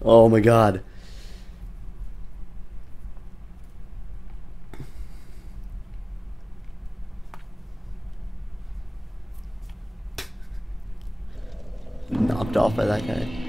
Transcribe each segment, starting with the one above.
Oh my god. Knocked off by that guy.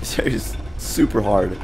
This is super hard.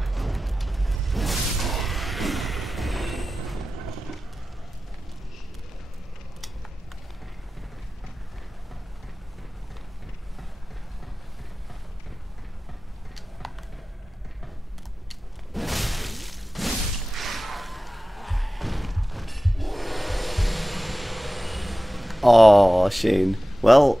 Shane. Well,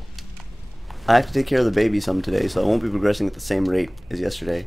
I have to take care of the baby some today, so I won't be progressing at the same rate as yesterday.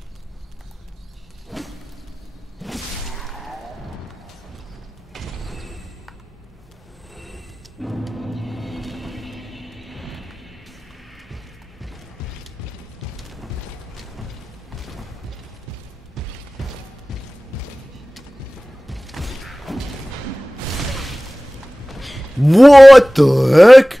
What the heck?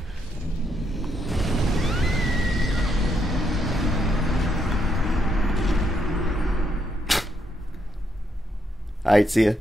Alright, see ya.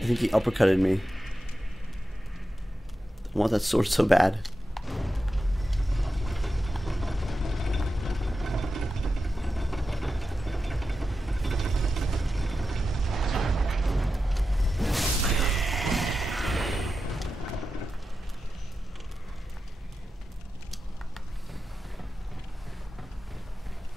I think he uppercutted me. I want that sword so bad.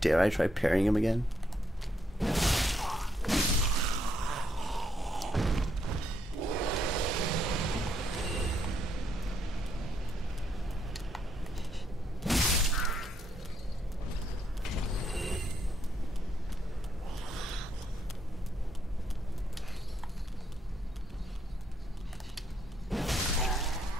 Dare I try parrying him again?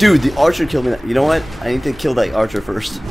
Dude, the archer killed me. You know what? I need to kill that archer first.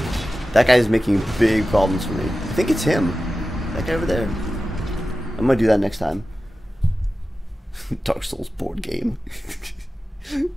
That guy is making big problems for me. I think it's him. That guy over there. I'm gonna do that next time. Dark Souls board game.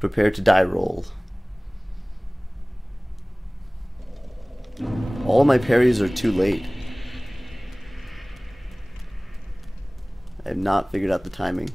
Prepare to die roll. All my parries are too late. I have not figured out the timing.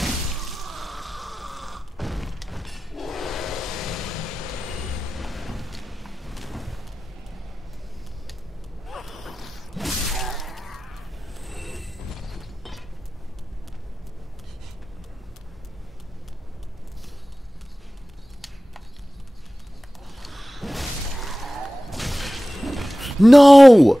No!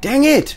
Dang it!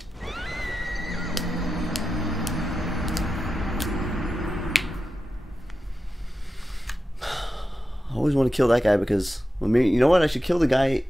I always want to kill that guy because, well, maybe, you know what? I should kill the guy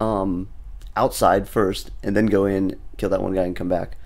um, outside first and then go in, kill that one guy, and come back.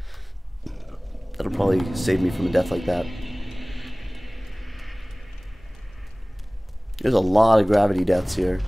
That'll probably save me from a death like that. There's a lot of gravity deaths here.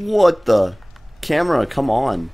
What the? Camera, come on.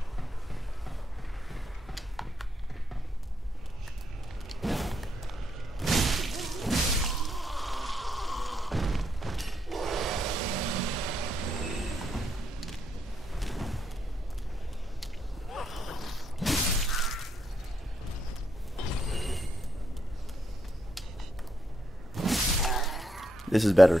This is better.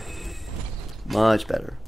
Much better.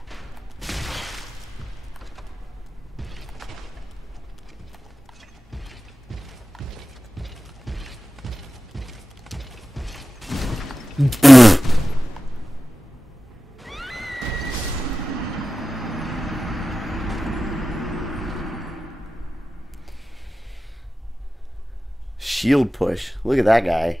Shield push. Look at that guy.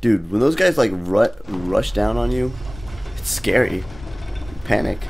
Dude, when those guys like ru rush down on you, it's scary. Panic.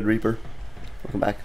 Red Reaper. Welcome back.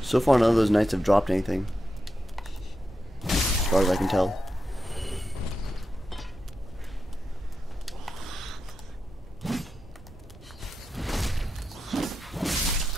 So far, none of those knights have dropped anything. As far as I can tell.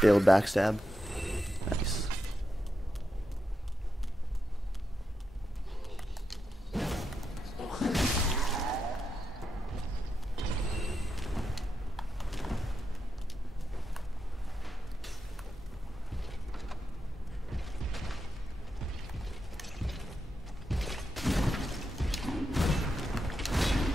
Failed backstab.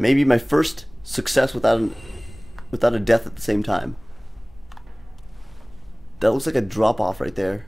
That may be my first success without an, without a death at the same time. That looks like a drop off right there.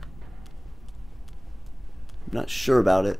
I'm not sure about it.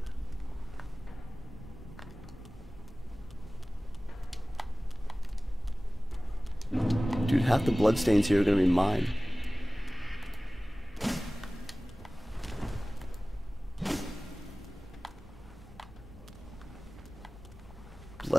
Dude, half the bloodstains here are gonna be mine.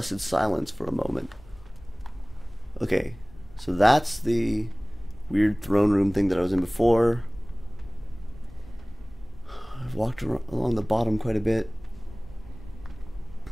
Blessed silence for a moment. Okay, so that's the weird throne room thing that I was in before. I've walked along the bottom quite a bit.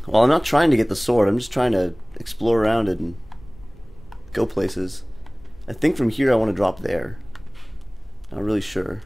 Well, I'm not trying to get the sword, I'm just trying to explore around and go places. I think from here I want to drop there. Not really sure.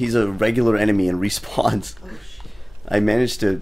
He's a regular enemy and respawns. Oh. I managed to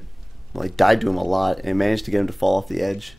like died to him a lot and managed to get him to fall off the edge.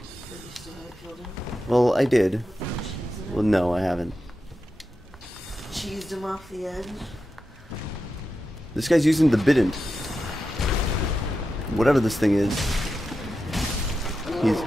But you still him? Well, I did. With cheese in Well, no, I haven't. Cheesed him off the edge? This guy's using the bident. Whatever this thing is. He's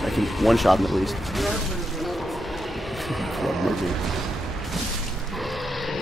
I can one shot him at least i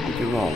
think you're wrong.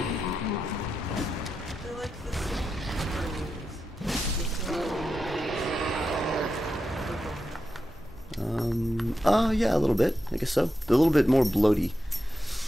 Um, uh, yeah, a little bit. I guess so. They're a little bit more bloaty.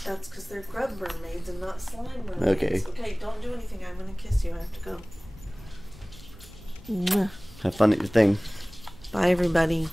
That's because they're grub mermaids and not slime mermaids. Okay. Okay, don't do anything. I'm going to kiss you. I have to go. Have fun at your thing. Bye, everybody.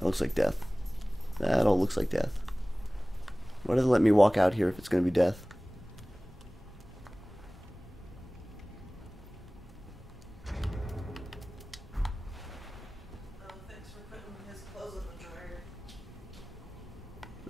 That looks like death. That all looks like death. Why does it let me walk out here if it's going to be death?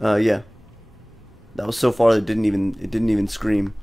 Uh, yeah. That was so far that it didn't even it didn't even scream.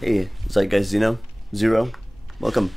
Hey, Zeitgeist Zeno Zero, welcome.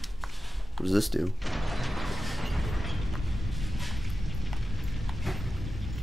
What does this do?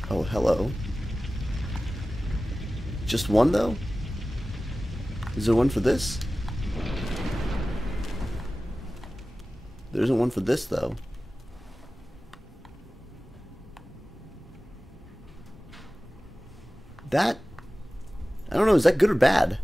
Oh, hello. Just one though? Is there one for this? There isn't one for this though. That I don't know, is that good or bad?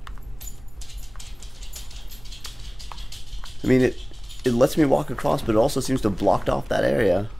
I mean it it lets me walk across, but it also seems to have blocked off that area.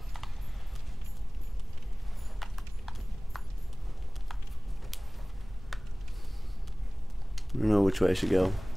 I don't know which way I should go.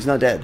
He's not dead.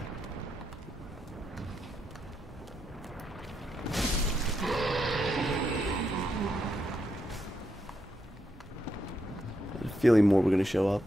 Feeling more were going to show up.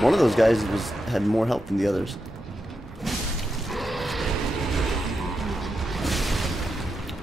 One of those guys was had more health than the others.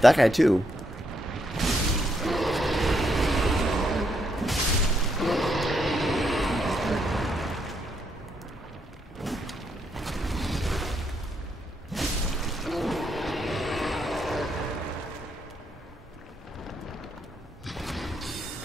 That guy too.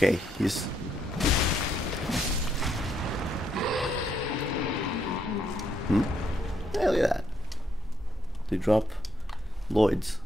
Okay, he's. Hmm? Hey, look at that. They drop Lloyd's.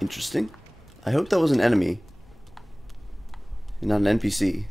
Interesting. I hope that was an enemy. And not an NPC.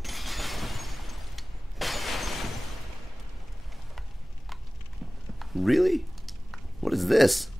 Really? What is this?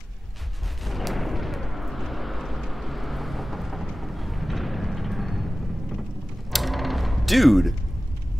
Dude!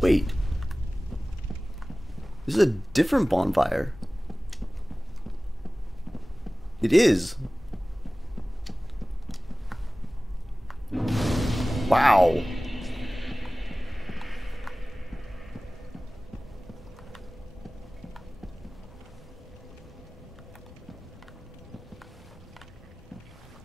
Wait. This is a different bonfire. It is. Wow.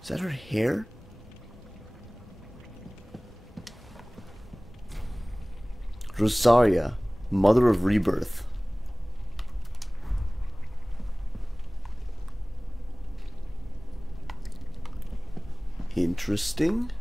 Is that her hair? Rosaria, Mother of Rebirth. Interesting.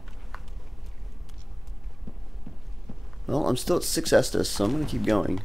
Well, I'm still at 6 Estus, so I'm going to keep going.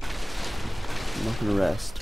I'm not going to rest.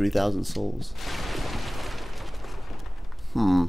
3,000 souls. Hmm.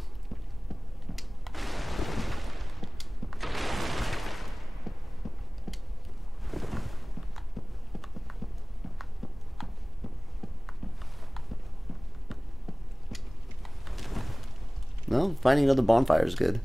No, finding another bonfire is good.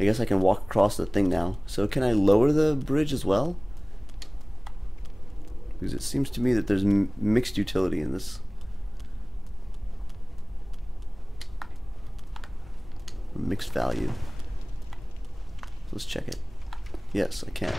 I guess I can walk across the thing now. So can I lower the bridge as well? Because it seems to me that there's mixed utility in this. Mixed value. Let's check it. Yes, I can.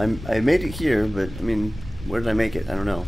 I'm, I made it here, but, I mean, where did I make it? I don't know.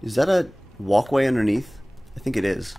Is that a walkway underneath? I think it is.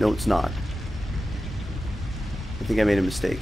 No, it's not. I think I made a mistake.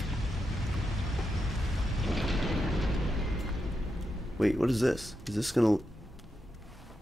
Wait, what is this? Is this gonna...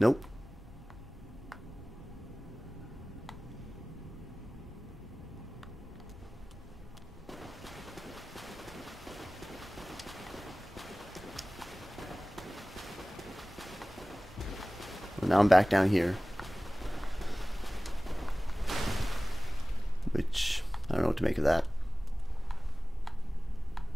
Nope. Now I'm back down here. I don't know what to make of that.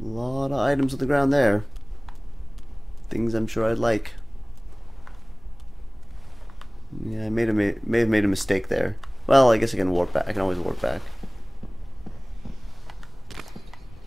A lot of items on the ground there. Things I'm sure I'd like. Yeah, I made a may have made a mistake there. Well, I guess I can warp back. I can always warp back.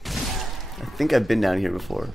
I think I've been down here before.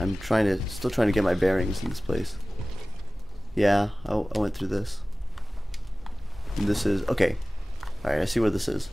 I'm trying to, still trying to get my bearings in this place. Yeah, I, I went through this. And this is, okay. Alright, I see where this is.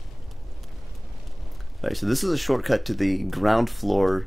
Alright, so this is a shortcut to the ground floor.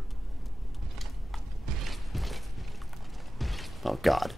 Oh god.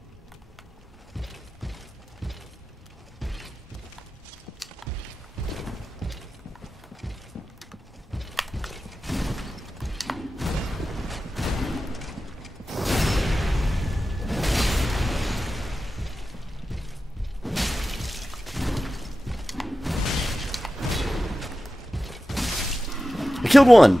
Killed one!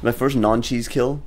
My first non-cheese kill.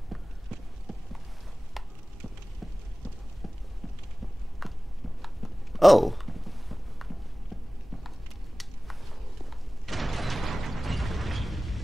Oh.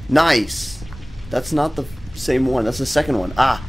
Nice! That's not the same one. That's the second one. Ah!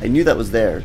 I knew that was there.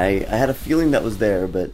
I, I had a feeling that was there, but...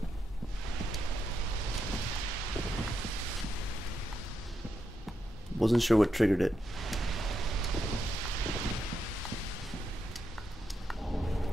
Wasn't sure what triggered it.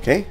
Okay.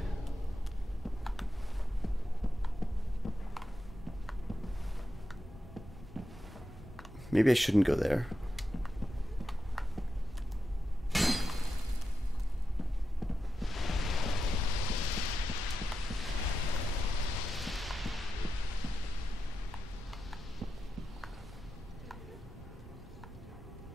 Maybe I shouldn't go there.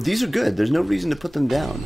Well, these are good. There's no reason to put them down.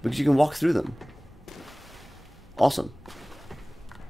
Because you can walk through them. Awesome.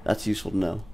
That's useful to know.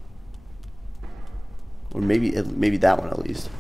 Or maybe maybe that one at least.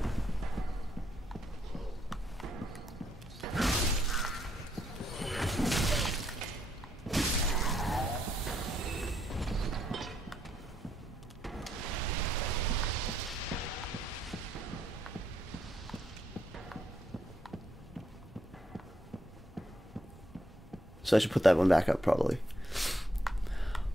So I should put that one back up probably.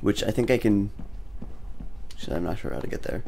Which I think I can... Actually, I'm not sure how to get there.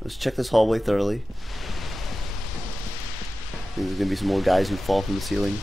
Let's check this hallway thoroughly. there's gonna be some more guys who fall from the ceiling.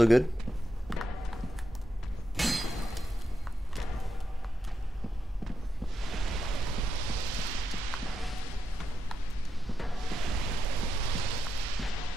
So good.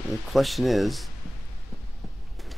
The question is,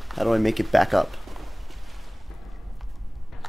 how do I make it back up?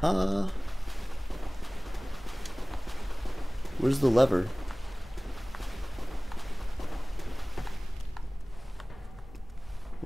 Uh, where's the lever?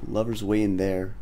Lever's way in there.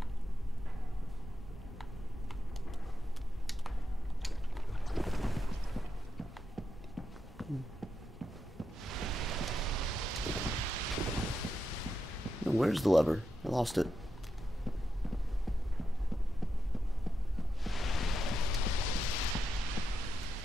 Where's the lever? I lost it.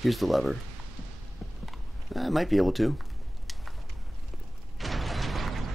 Here's the lever. I might be able to.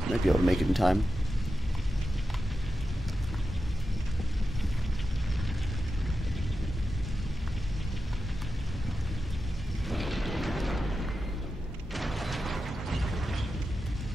Might be able to make it in time.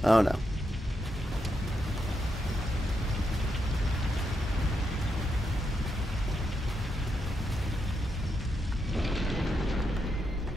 Oh no.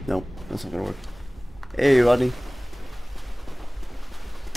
Nope, that's not gonna work. Hey, Rodney.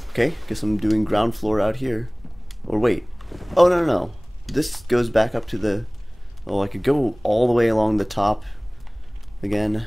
Okay, guess I'm doing ground floor out here. Or wait. Oh, no, no, no. This goes back up to the... Oh, I could go all the way along the top again.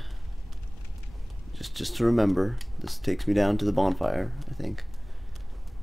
Just, just to remember, this takes me down to the bonfire, I think.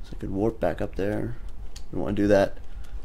So I could warp back up there. I don't want to do that.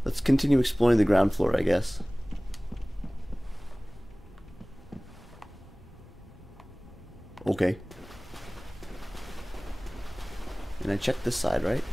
Let's continue exploring the ground floor, I guess. Okay. And I checked this side, right?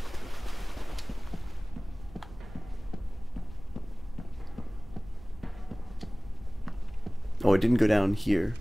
Oh, it didn't go down here.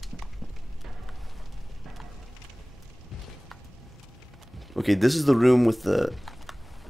Okay, this is the room with the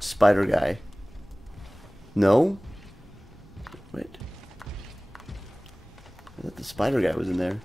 spider guy. No? Wait. I thought the spider guy was in there.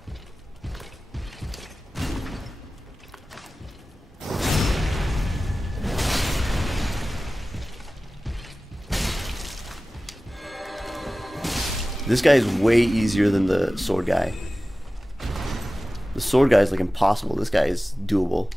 This guy is way easier than the sword guy. The sword guy is like impossible. This guy is doable.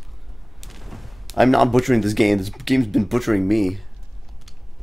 I'm not butchering this game. This game's been butchering me.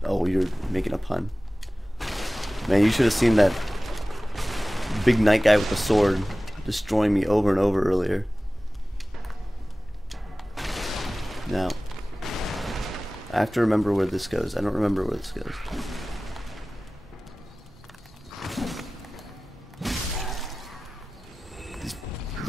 Oh, you're making a pun. Man, you should have seen that big knight guy with the sword destroying me over and over earlier. Now, I have to remember where this goes. I don't remember where this goes.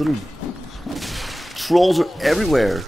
Little trolls are everywhere.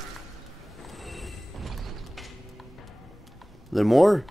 There more?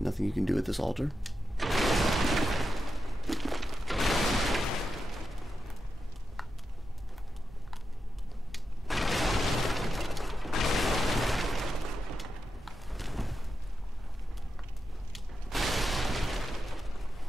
Nothing you can do at this altar.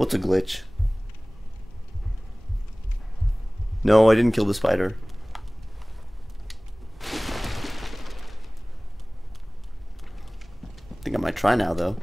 What's a glitch? No, I didn't kill the spider. I think I might try now, though.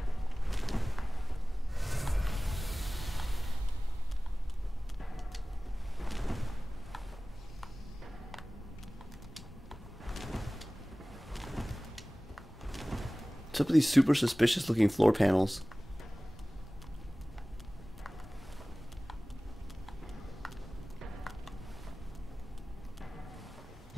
What's up with these super suspicious looking floor panels?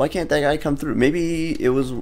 Why can't that guy come through? Maybe it was...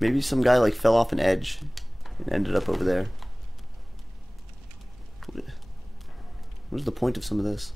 Maybe some guy like fell off an edge and ended up over there. What is the point of some of this?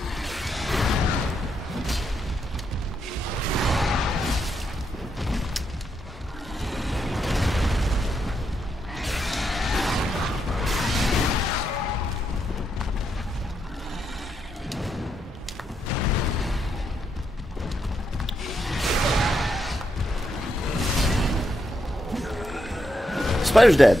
Spider's dead.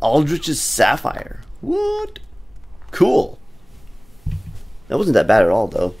Aldrich's Sapphire. What? Cool. That wasn't that bad at all, though.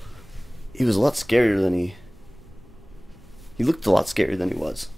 He was a lot scarier than he. He looked a lot scarier than he was.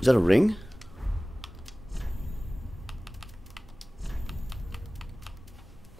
Is that a ring?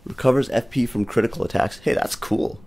Recovers FP from critical attacks. Hey, that's cool.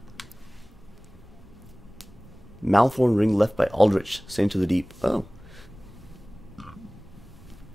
Malthorn ring left by Aldrich, Saint to the Deep. Oh.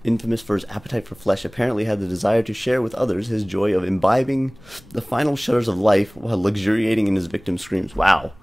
Infamous for his appetite for flesh, apparently had the desire to share with others his joy of imbibing the final shudders of life while luxuriating in his victim's screams. Wow.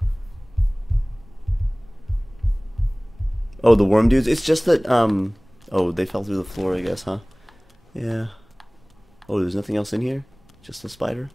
Oh, the worm dudes? It's just that, um... Oh, they fell through the floor, I guess, huh? Yeah. Oh, there's nothing else in here? Just the spider?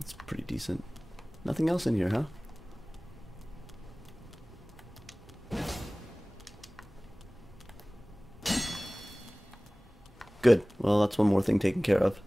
It's pretty decent. Nothing else in here, huh? Good. Well, that's one more thing taken care of.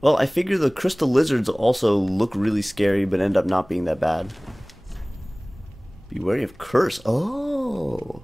Well, I figure the crystal lizards also look really scary, but end up not being that bad. Be wary of curse. Oh.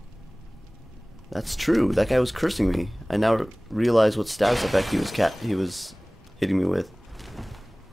That's true. That guy was cursing me. I now realize what status effect he was cat he was hitting me with.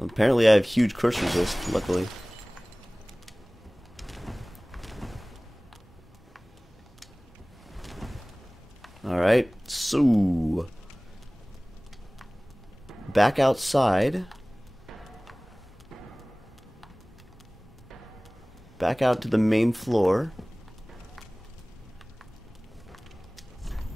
Apparently I have huge curse resist, luckily. Alright, so back outside. Back out to the main floor.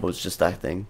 Oh, it's just that thing.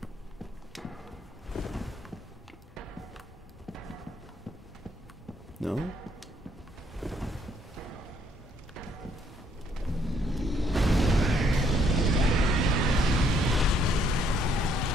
No?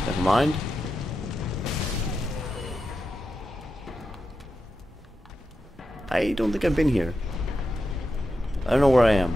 Never mind. I don't think I've been here. I don't know where I am.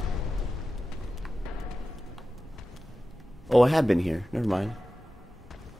Oh, I have been here. Never mind.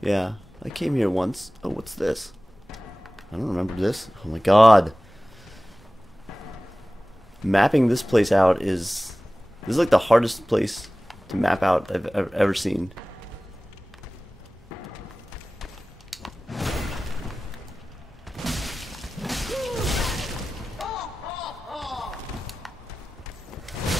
Yeah, I came here once. Oh, what's this? I don't remember this. Oh my god. Mapping this place out is... This is like the hardest place to map out I've ever seen.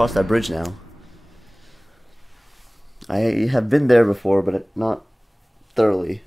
Across that bridge now. I have been there before, but not thoroughly.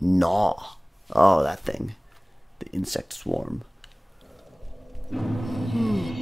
Gnaw. Oh, that thing. The insect swarm. Hmm.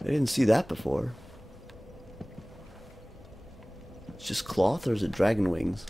I didn't see that before. It's just cloth or is it dragon wings?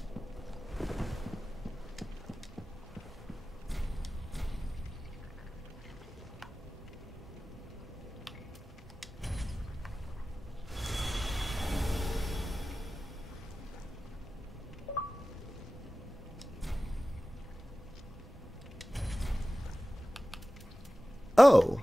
Oh.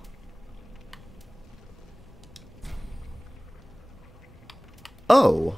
Oh.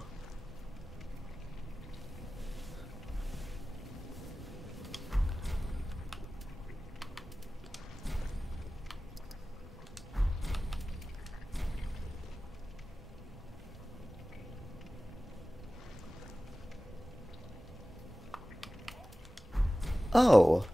Oh,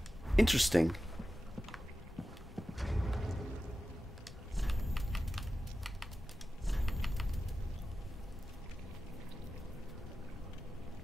interesting.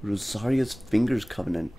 Rosaria's Fingers Covenant.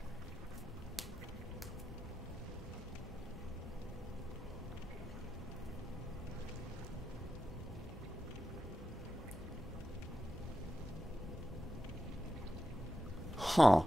Huh.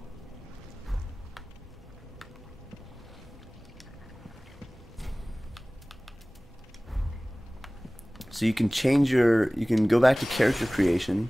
So you can change your, you can go back to character creation,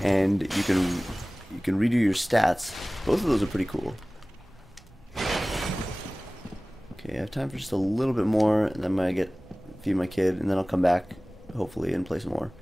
and you can, you can redo your stats. Both of those are pretty cool. Okay, I have time for just a little bit more, and then I'm gonna get feed my kid, and then I'll come back, hopefully, and play some more.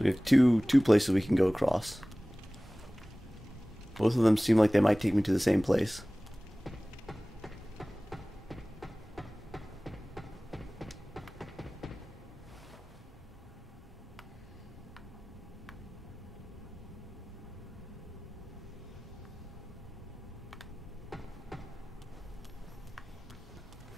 So we have two two places we can go across. Both of them seem like they might take me to the same place.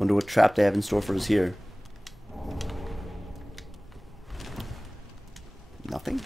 Wonder what trap they have in store for us here. Nothing?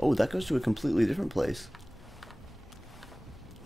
Oh, that goes to a completely different place.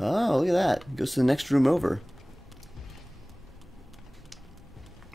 Oh, look at that. It goes to the next room over.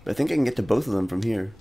But I think I can get to both of them from here.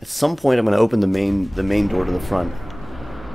At some point, I'm going to open the main the main door to the front.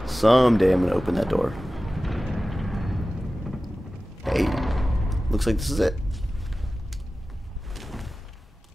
Someday, I'm going to open that door. Hey, looks like this is it.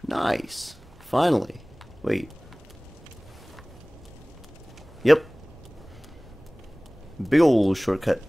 Nice. Finally. Wait. Yep. Big ol' shortcut.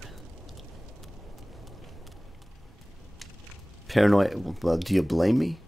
Paranoid. Well, do you blame me?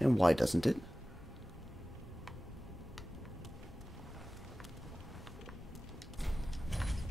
And why doesn't it?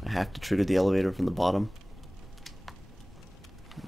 I have to trigger the elevator from the bottom.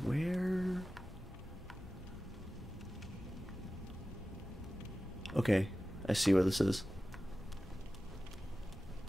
Where? Okay, I see where this is.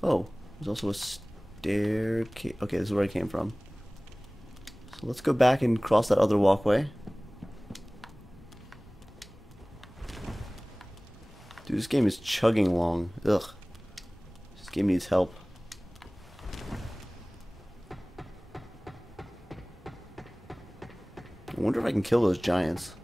Oh, there's also a staircase. Okay, this is where I came from. So let's go back and cross that other walkway. Dude, this game is chugging along. Ugh. This game needs help. I wonder if I can kill those giants.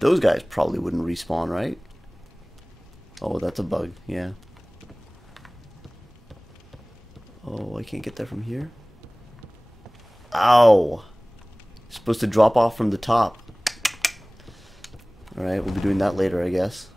Those guys probably wouldn't respawn, right? Oh, that's a bug, yeah. Oh, I can't get there from here? Ow! supposed to drop off from the top. Alright, we'll be doing that later, I guess.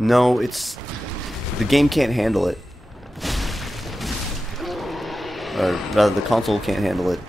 No, it's the game can't handle it. Or rather the console can't handle it.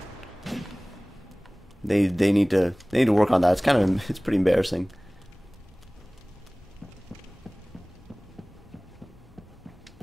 They they need to they need to work on that. It's kind of it's pretty embarrassing.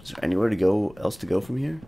Is there anywhere to go else to go from here?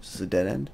Is this a dead end?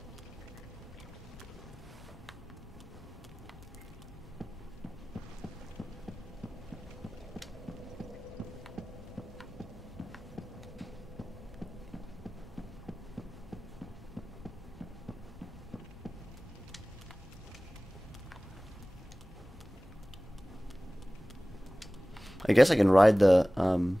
Guess I can ride the, um...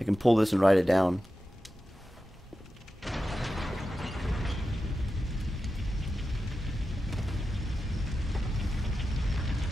I can pull this and ride it down.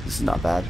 This is not bad.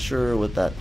Sure what that...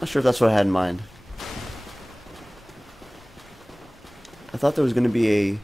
Not sure if that's what I had in mind. I thought there was going to be a...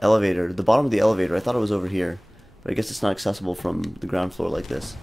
Elevator. The bottom of the elevator. I thought it was over here. But I guess it's not accessible from the ground floor like this.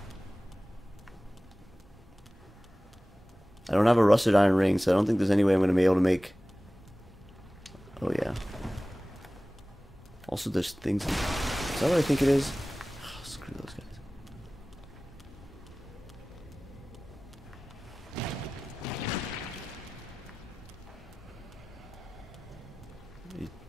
I don't have a rusted iron ring, so I don't think there's any way I'm going to be able to make... Oh, yeah. Also, there's things... In... Is that what I think it is? Oh, screw those guys.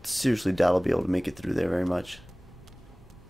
Seriously doubt I'll be able to make it through there very much.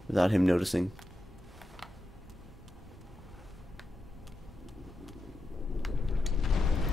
Without him noticing.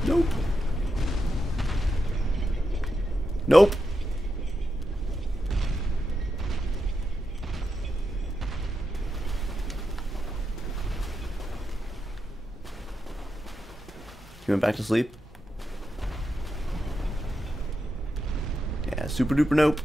Nope. Nope. Back to sleep. Yeah, super duper nope.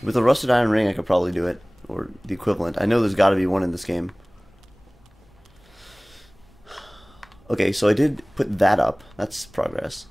With a rusted iron ring, I could probably do it or the equivalent. I know there's got to be one in this game. Okay, so I did put that up. That's progress.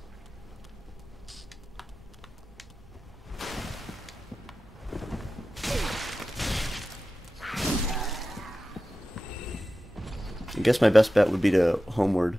Guess my best bet would be to homeward.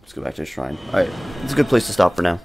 Let's go back to the shrine. Alright, it's a good place to stop for now.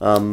Um,